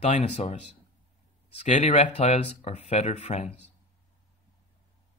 Dinosaurs Scaly reptiles or feathered friends.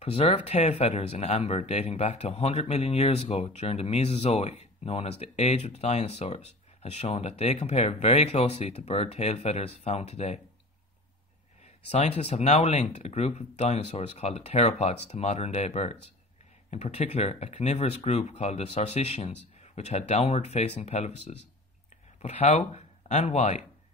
Preserved tail feathers in amber dating back to 100 million years ago during the Mesozoic, known as the Age of the Dinosaurs, has shown that they compare very closely to bird tail feathers found today. Scientists have now linked a group of dinosaurs called the theropods to modern day birds, in particular a carnivorous group called the Saurischia, which had downward facing pelvises. But how and why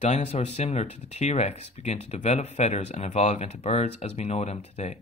dinosaurs similar to the T Rex begin to develop feathers and evolve into birds as we know them today?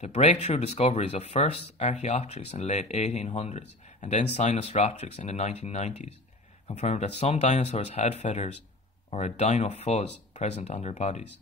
The breakthrough discoveries of first Archaeopteryx in the late 1800s and then Sinosauropteryx in the 1990s confirmed that some dinosaurs had feathers or a dino fuzz present on their bodies.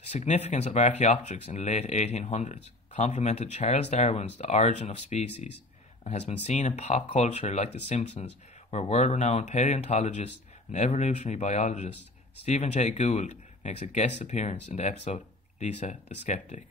The significance of Archaeopteryx in the late 1800s complemented Charles Darwin's The Origin of Species and has been seen in pop culture like The Simpsons, where world renowned paleontologist and evolutionary biologist Stephen Jay Gould makes a guest appearance in the episode Lisa the Skeptic.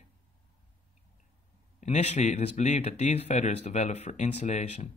Initially, it is believed that these feathers developed for insulation,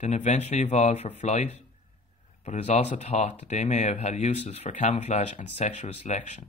then eventually evolved for flight but it is also thought that they may have had uses for camouflage and sexual selection.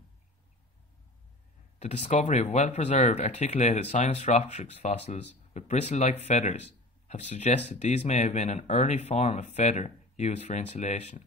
The discovery of well preserved articulated Sinosauropteryx fossils with bristle like feathers have suggested these may have been an early form of feather used for insulation.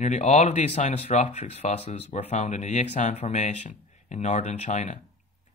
Nearly all of these Sinosauropteryx fossils were found in the Yixian Formation in northern China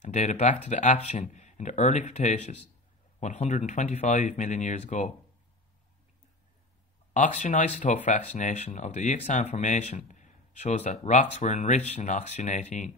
and dated back to the Aptian in the early Cretaceous 125 million years ago. Oxygen isotope fractionation of the Yixian Formation shows that rocks were enriched in oxygen 18,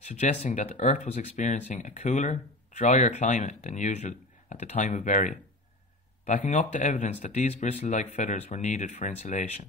suggesting that the Earth was experiencing a cooler, drier climate than usual at the time of burial, backing up the evidence that these bristle-like feathers were needed for insulation.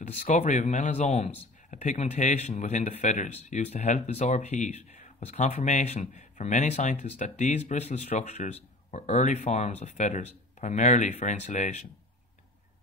The discovery of melanosomes, a pigmentation within the feathers used to help absorb heat, was confirmation for many scientists that these bristle structures were early forms of feathers primarily for insulation.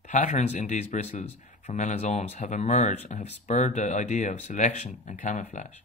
Patterns in these bristles from melanosomes have emerged and have spurred the idea of selection and camouflage.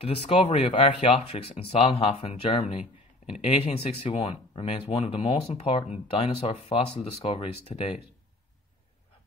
The discovery of Archaeopteryx in Solnhofen, Germany in 1861 remains one of the most important dinosaur fossil discoveries to date.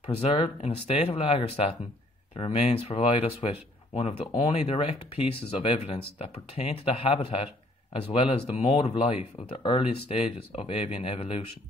Preserved in a state of Lagerstätten, the remains provide us with one of the only direct pieces of evidence that pertain to the habitat as well as the mode of life of the earliest stages of avian evolution.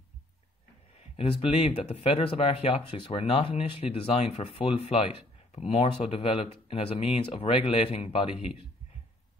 It is believed that the feathers of Archaeopteryx were not initially designed for full flight, but more so developed as a means of regulating body heat.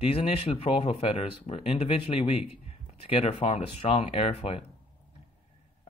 These initial proto-feathers were individually weak, but together formed a strong airfoil.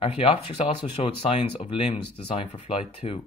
Archaeopteryx also showed signs of limbs designed for flight too,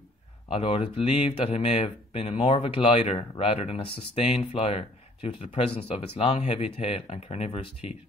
although it is believed that it may have been more of a glider rather than a sustained flyer due to the presence of its long heavy tail and carnivorous teeth.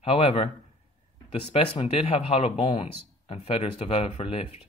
However, the specimen did have hollow bones, and feathers developed for lift.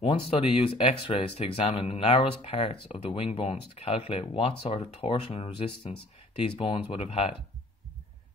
One study used X-rays to examine the narrowest parts of the wing bones to calculate what sort of torsional resistance these bones would have had.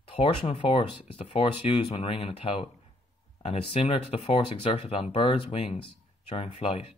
Torsional force is the force used when wringing a towel, and is similar to the force exerted on birds' wings during flight.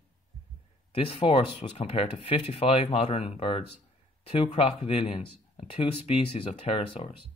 This force was compared to 55 modern birds, two crocodilians, and two species of pterosaurs.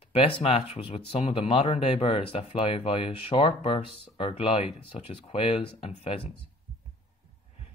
The best match was with some of the modern day birds that fly via short bursts or glide, such as quails and pheasants.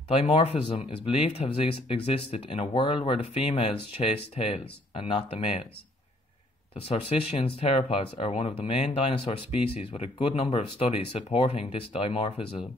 Dimorphism is believed to have existed in a world where the females chase tails and not the males. The Saurischia theropods are one of the main dinosaur species with a good number of studies supporting this dimorphism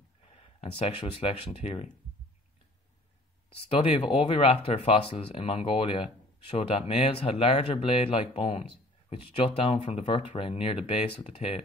and sexual selection theory. The study of oviraptor fossils in Mongolia showed that males had larger blade like bones which jut down from the vertebrae near the base of the tail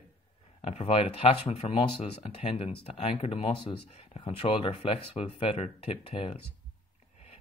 and provide attachment for muscles and tendons to anchor the muscles that control their flexible feathered tipped tails.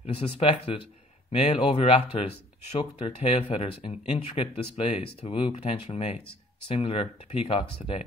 It is suspected male oviraptors shook their tail feathers in intricate displays to woo potential mates, similar to peacocks today.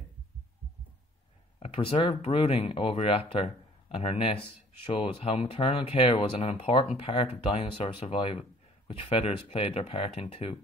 A preserved brooding oviraptor and her nest shows how maternal care was an important part of dinosaur survival, which feathers played their part in too.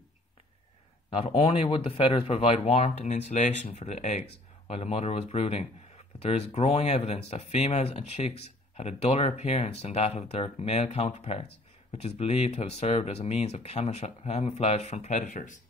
Not only would the feathers provide warmth and insulation for the eggs while the mother was brooding, but there is growing evidence that females and chicks had a duller appearance than that of their male counterparts, which is believed to have served as a means of camouflage from predators.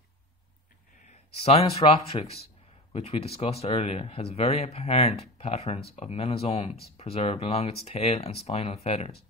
Sinosauropteryx, which we discussed earlier, has very apparent patterns of melanosomes preserved along its tail and spinal feathers,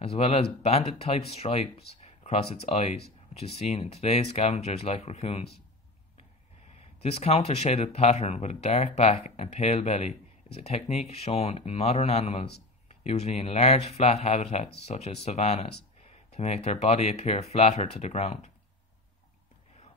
as well as banded type stripes across its eyes, which is seen in today's scavengers like raccoons. This counter shaded pattern with a dark back and pale belly is a technique shown in modern animals, usually in large flat habitats such as savannas, to make their body appear flatter to the ground.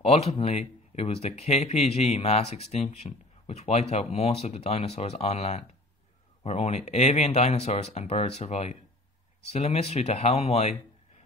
Ultimately, it was the KPG mass extinction which wiped out most of the dinosaurs on land, where only avian dinosaurs and birds survive. Still a mystery to how and why,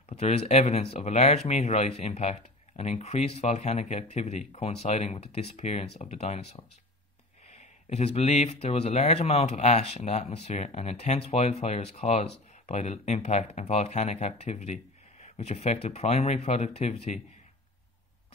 but there is evidence of a large meteorite impact and increased volcanic activity coinciding with the disappearance of the dinosaurs. It is believed there was a large amount of ash in the atmosphere and intense wildfires caused by the impact and volcanic activity, which affected primary productivity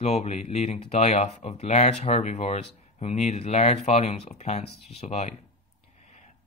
globally, leading to die off of the large herbivores who needed large volumes of plants to survive,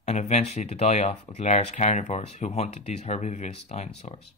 and eventually the die off of the large carnivores who hunted these herbivorous dinosaurs.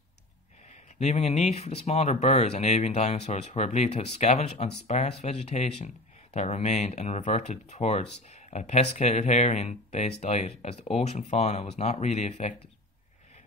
Leaving a niche for the smaller birds and avian dinosaurs who are believed to have scavenged on sparse vegetation that remained and reverted towards a pescatarian based diet as the ocean fauna was not really affected.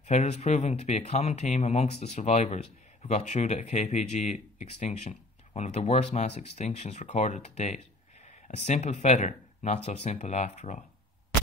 Feather is proven to be a common theme amongst the survivors who got through the KPG extinction, one of the worst mass extinctions recorded to date. A simple feather, not so simple after all.